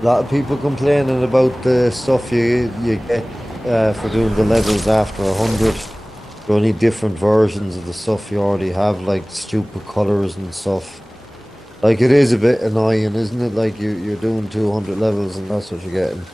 A lot of people complaining about the stuff you you get uh, for doing the levels after a hundred. Only different versions of the stuff you already have, like stupid colors and stuff. Like it is a bit annoying, isn't it? Like you you're doing two hundred levels and that's what you're getting.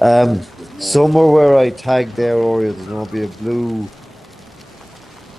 Um, somewhere where I tagged there, Oreo, there's gonna be a blue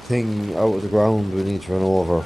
thing out of the ground we need to run over.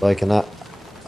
Like an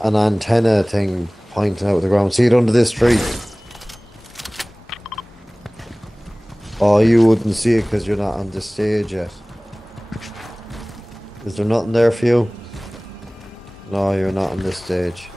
an antenna thing pointing out the ground. See it under this tree. Oh, you wouldn't see it because you're not on the stage yet. Is there nothing there for you? No, you're not on this stage.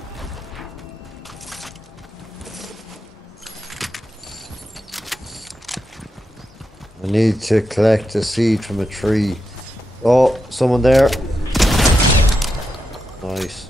I need to collect a seed from a tree. Oh, someone there. Nice.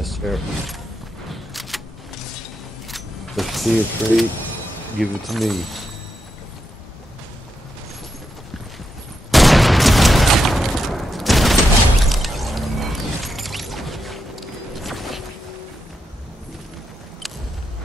Yes, here. If see a tree, give it to me.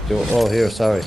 Yo- Oh, here, sorry.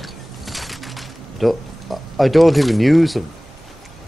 Don't, I don't even use them.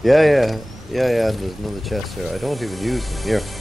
Yeah, yeah, yeah, yeah. There's another chest here. I don't even use them. Here.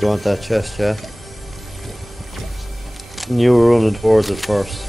You want that chest, yeah? And you were running towards it first.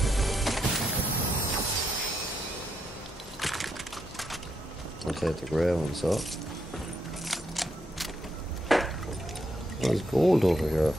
I'll take the grey one, so. There's gold over here.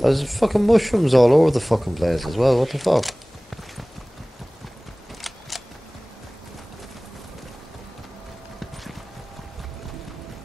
There's fucking mushrooms all over the fucking place as well. What the fuck?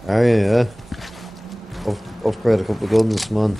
Are you, yeah? Up, upgrade a couple of guns, man.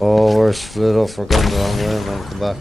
Oh, we're split off, We're going the wrong way, man. Come back.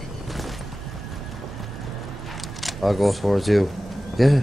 I'll go towards you. Yeah.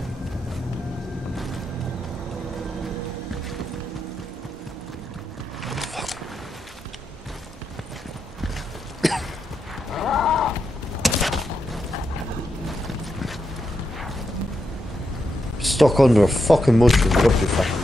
Stuck under a fucking mushroom. Get up, you fucking.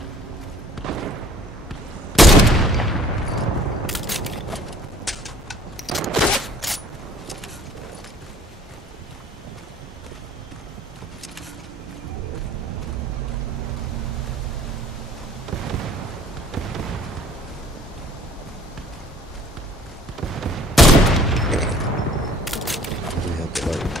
We have the light.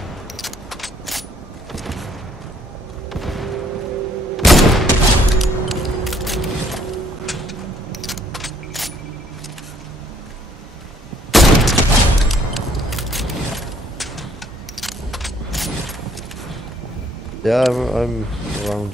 Yeah, I'm, I'm around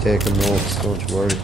taking notes, don't you worry.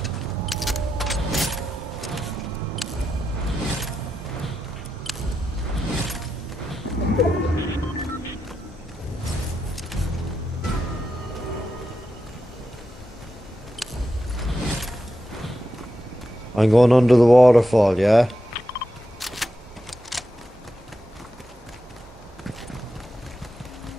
I'm going under the waterfall, yeah?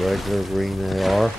Regular green AR.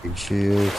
Big shield.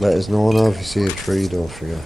Let us know now if you see a tree, don't forget.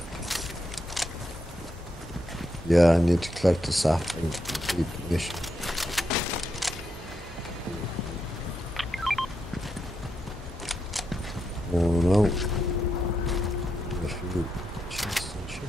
Yeah, I need to collect the sapling to complete the mission. Oh no. And shit.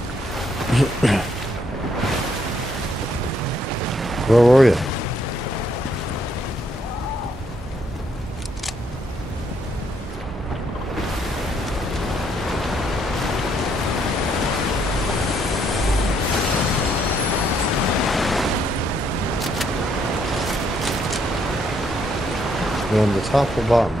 You on the top or bottom?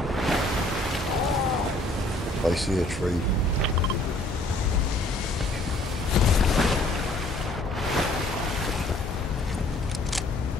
I see a tree.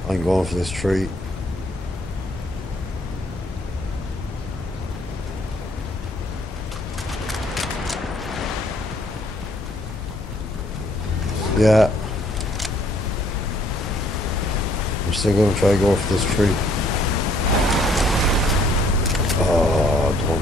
I'm going for this tree. Yeah. I'm still gonna try to go for this tree.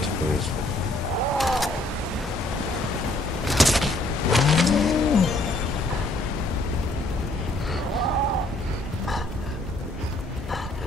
Don't please.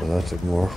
Well, that more.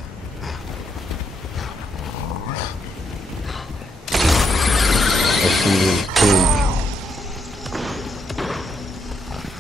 I see.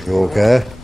You okay?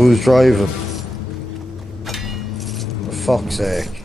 Who's driving? For fuck's sake.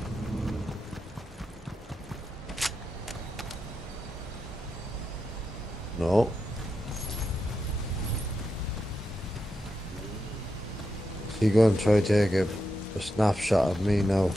No. He gonna try to take a, a snapshot of me now.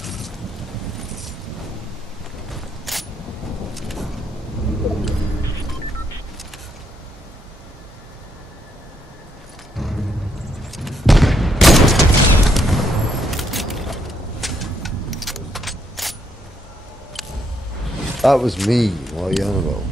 That was me, what are you?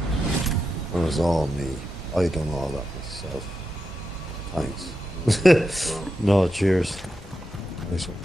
It was all me. I done all that myself. Thanks. no, cheers. Nice one.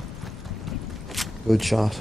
Good shot.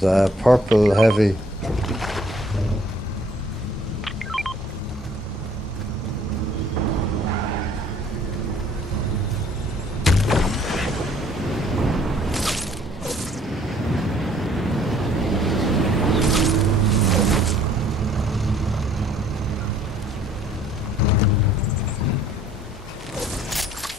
The purple heavy.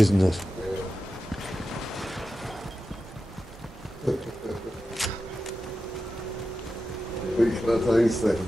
Isn't it? We can have things said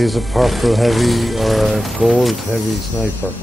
Here's a purple heavy or a gold heavy sniper.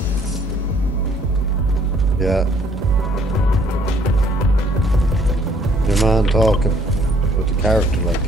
Yeah. Your man talking with the character like.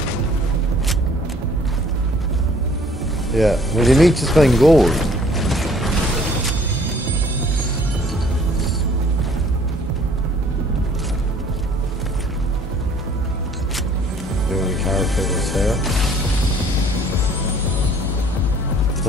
Yeah, well you need to spend gold.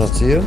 That's you?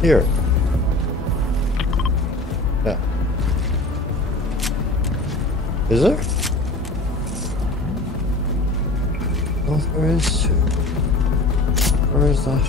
Here. Yeah. Is there? Oh, there is two. Where is that?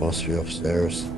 Must be upstairs.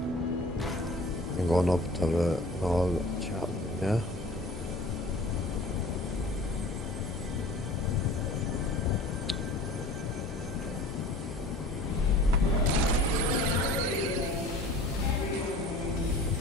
I'm going up to the all chat. Yeah.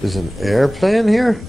There's an airplane here?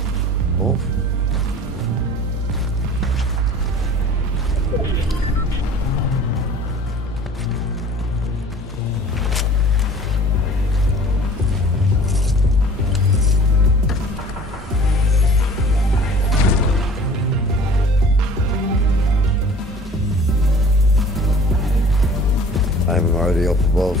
I'm already up above.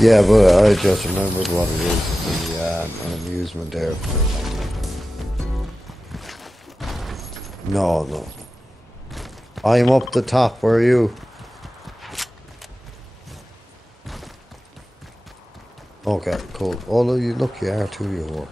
Yeah, but I just remembered what it is. The, uh, an amusement airplane. No, no. I'm up the top. Where are you? Okay, cool. Of you, look, you are too, you are.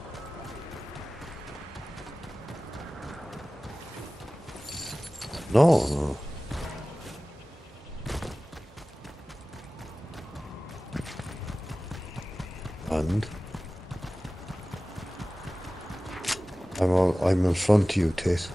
No, no. And I'm all, I'm in front of you, Tate.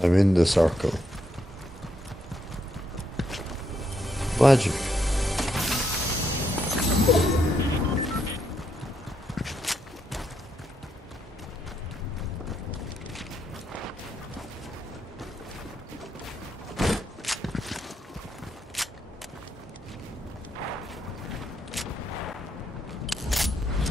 I'm in the circle. Magic.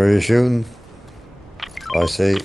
Where are you shooting? I see.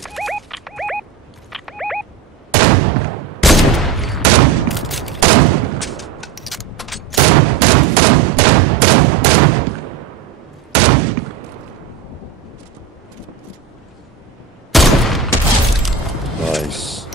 Nice.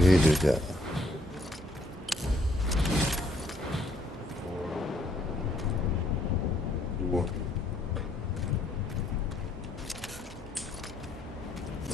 He did that.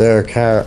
Their car.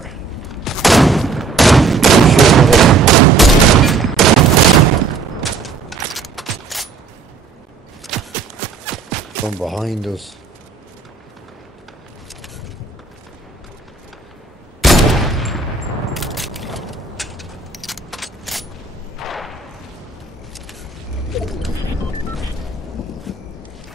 From behind us.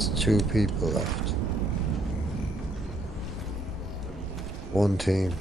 There's two people left. One team.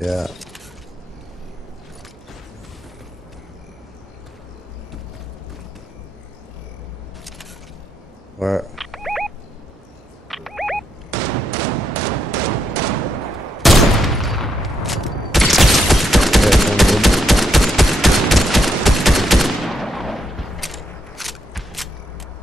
Yeah. Where?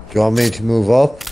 Do you want me to move up?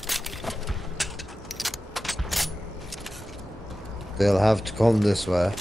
They'll have to come this way.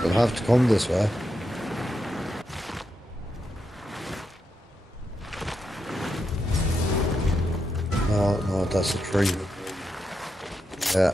They'll have to come this way. No, no, that's a tree. Yeah.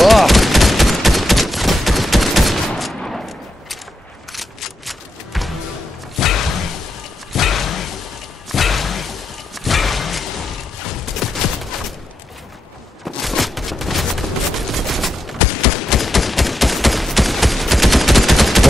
Ah!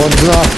One's knocked.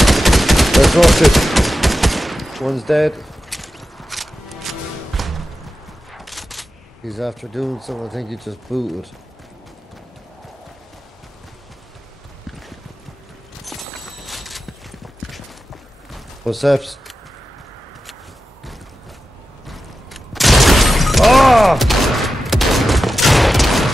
Let's rush it. One's dead. He's after doing something. I think he just booted. Footsteps. Oh! Ah!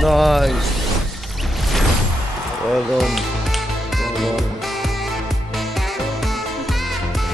Nice. Well done.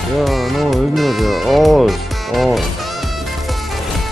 No, isn't it? Oh, oh.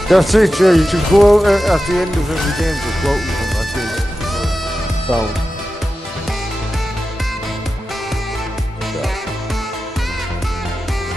That's it. You should go at the end of every game, just go with them, I think. Sound.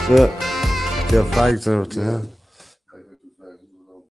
Yeah. Yeah, flags out, yeah.